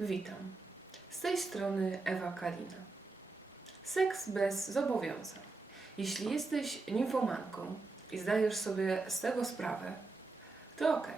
Witam. Z tej strony Ewa Kalina. Seks bez zobowiązań. Jeśli jesteś nimfomanką i zdajesz sobie z tego sprawę, to okej.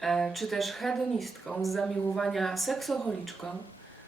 E, Czy też hedonistką z zamiłowania seksoholiczką,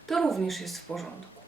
to również jest w porządku.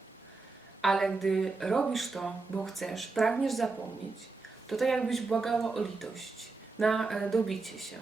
Ale gdy robisz to, bo chcesz, pragniesz zapomnieć, to tak jakbyś błagała o litość na e, dobicie się.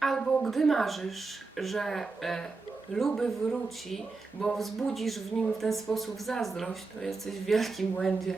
Albo gdy marzysz, że e, luby wróci, bo wzbudzisz w nim w ten sposób zazdrość, to jesteś w wielkim błędzie.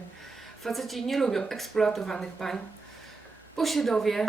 Faceci nie lubią eksploatowanych pań. Posiedowie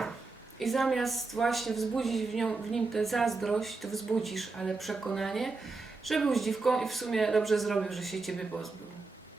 i zamiast właśnie wzbudzić w, nią, w nim tę zazdrość, to wzbudzisz, ale przekonanie, że był dziwką i w sumie dobrze zrobił, że się ciebie pozbył.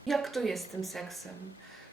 Jak to jest z tym seksem?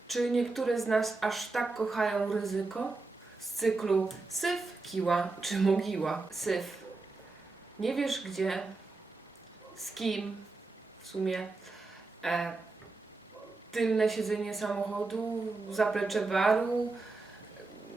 Czy niektóre z nas aż tak kochają ryzyko? Z cyklu syf, kiła czy mogiła. Syf. Nie wiesz gdzie, z kim, w sumie e, tylne siedzenie samochodu, zaplecze baru,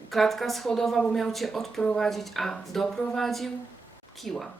klatka schodowa, bo miał cię odprowadzić, a doprowadził. Kiła.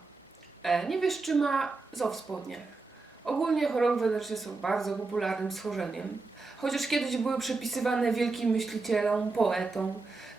E, nie wiesz, czy ma zo w spodniach. Ogólnie choroby wewnętrzne są bardzo popularnym schorzeniem, chociaż kiedyś były przypisywane wielkim myślicielom, poetom.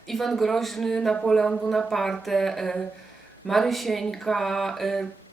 Iwan Groźny, Napoleon Bonaparte, e, Marysieńka. E.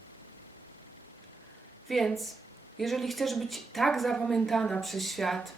Więc, jeżeli chcesz być tak zapamiętana przez świat,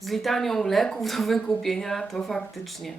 z litanią leków do wykupienia, to faktycznie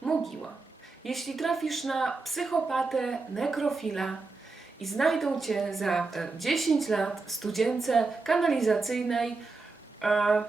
mogiła. Jeśli trafisz na psychopatę, nekrofila i znajdą cię za e, 10 lat w studience kanalizacyjnej e,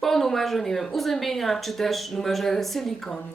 po numerze, nie wiem, uzębienia czy też numerze silikonu.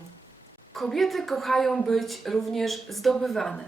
Kobiety kochają być również zdobywane.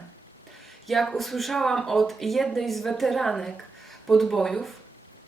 Jak usłyszałam od jednej z weteranek podbojów,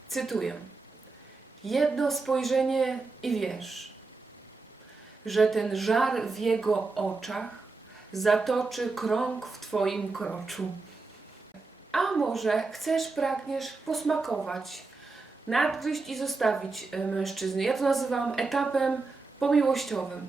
cytuję: Jedno spojrzenie i wiesz, że ten żar w jego oczach zatoczy krąg w twoim kroczu. A może chcesz, pragniesz posmakować, nadgryźć i zostawić e, mężczyzny. Ja to nazywam etapem pomiłościowym.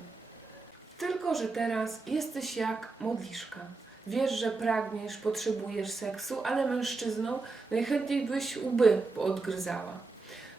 Tylko, że teraz jesteś jak modliszka. Wiesz, że pragniesz, potrzebujesz seksu, ale mężczyzną najchętniej byś łby poodgryzała.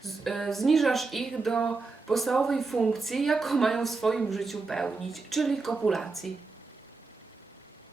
Z, e, zniżasz ich do podstawowej funkcji, jaką mają w swoim życiu pełnić, czyli kopulacji.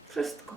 Wszystko.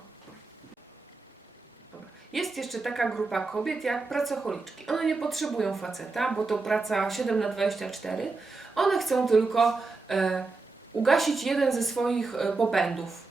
Jest jeszcze taka grupa kobiet jak pracocholiczki. One nie potrzebują faceta, bo to praca 7 na 24. One chcą tylko e, ugasić jeden ze swoich e, popędów,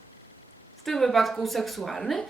tym wypadku seksualny.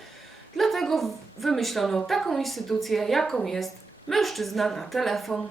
Dlatego wymyślono taką instytucję, jaką jest mężczyzna na telefon.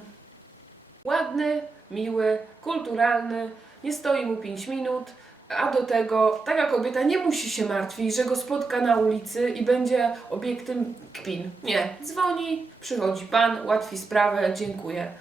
Ładny, miły, kulturalny, nie stoi mu 5 minut, a do tego taka kobieta nie musi się martwić, że go spotka na ulicy i będzie obiektem kpin. Nie, dzwoni, przychodzi pan, łatwi sprawę, dziękuję.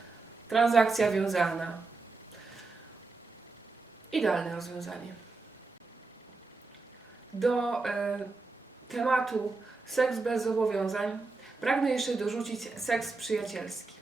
Transakcja wiązana. Idealne rozwiązanie. Do e, tematu seks bez zobowiązań pragnę jeszcze dorzucić seks przyjacielski.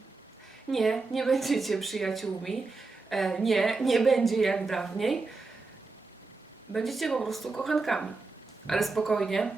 Nie, nie będziecie przyjaciółmi. E, nie, nie będzie jak dawniej. Będziecie po prostu kochankami. Ale spokojnie.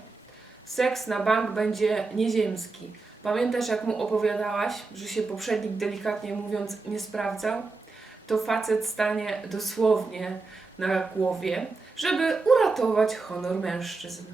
Seks na bank będzie nieziemski. Pamiętasz, jak mu opowiadałaś, że się poprzednik delikatnie mówiąc nie sprawdzał? To facet stanie dosłownie na głowie, żeby uratować honor mężczyzn.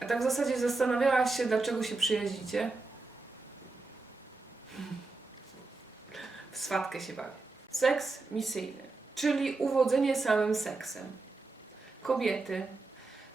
A tak w zasadzie zastanawiałaś się, dlaczego się przyjaźnicie? W swatkę się bawię. Seks misyjny, czyli uwodzenie samym seksem. Kobiety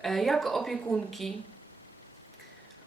e, jako opiekunki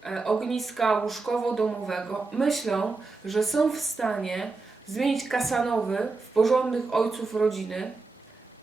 e, ogniska łóżkowo-domowego myślą, że są w stanie zmienić kasanowy w porządnych ojców rodziny,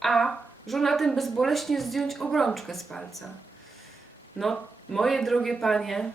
a żona tym bezboleśnie zdjąć obrączkę z palca. No, moje drogie panie,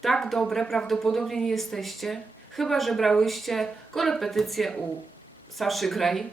tak dobre prawdopodobnie nie jesteście, chyba że brałyście korepetycje u Saszy Grey.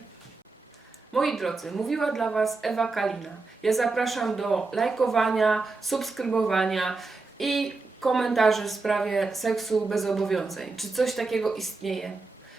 Moi drodzy, mówiła dla Was Ewa Kalina. Ja zapraszam do lajkowania, subskrybowania i komentarzy w sprawie seksu bez zobowiązań. Czy coś takiego istnieje?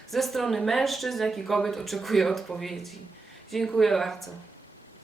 Ze strony mężczyzn, jak i kobiet oczekuję odpowiedzi. Dziękuję bardzo.